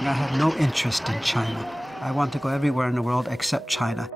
I have no interest in China. I want to go everywhere in the world except China.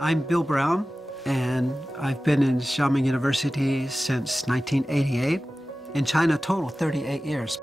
I'm Bill Brown, and I've been in Xiamen University since 1988. In China, total 38 years.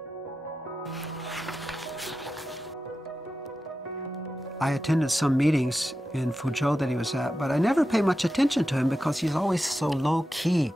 I attended some meetings in Fuzhou that he was at, but I never pay much attention to him because he's always so low key.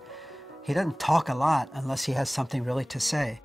He doesn't talk a lot unless he has something really to say.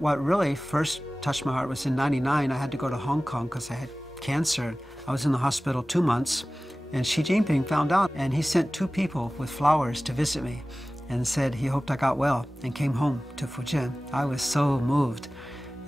What really first touched my heart was in 99, I had to go to Hong Kong because I had cancer. I was in the hospital two months, and Xi Jinping found out, and he sent two people with flowers to visit me and said he hoped I got well and came home to Fujian. I was so moved.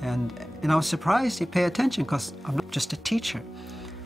And, and I was surprised he paid attention because I'm not just a teacher.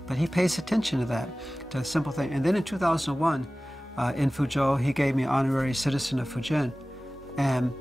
But he pays attention to that, to a simple thing. And then in 2001, uh, in Fuzhou, he gave me honorary citizen of Fujian. And,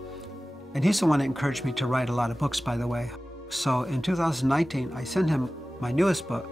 and he's the one that encouraged me to write a lot of books, by the way. So in 2019, I sent him my newest book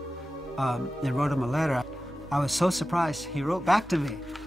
um, and wrote him a letter. I was so surprised. He wrote back to me. "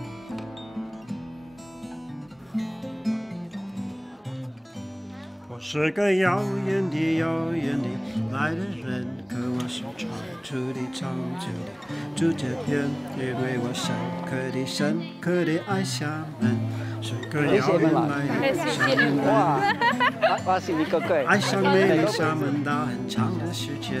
是个遥远的遥远的来的人，可我是长久的长久的住这边，因为我深刻的深刻的爱厦门，是个遥远来的厦门人。我我是你哥哥。爱上美丽厦门岛很长的时间，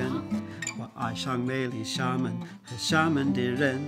我爱上美丽厦门和厦门的人。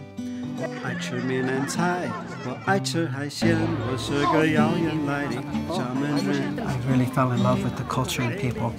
我爱吃闽南菜，我爱吃海鲜，我是个遥远来的厦门人。 I really fell in love with the culture and people.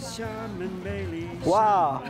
哇，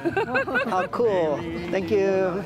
好酷哦！Thank you，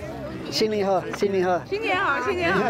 新年好，新年好新年好，新年好。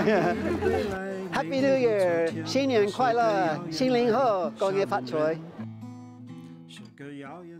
，Happy New Year，新年快乐，新年好，恭喜发财。是个遥远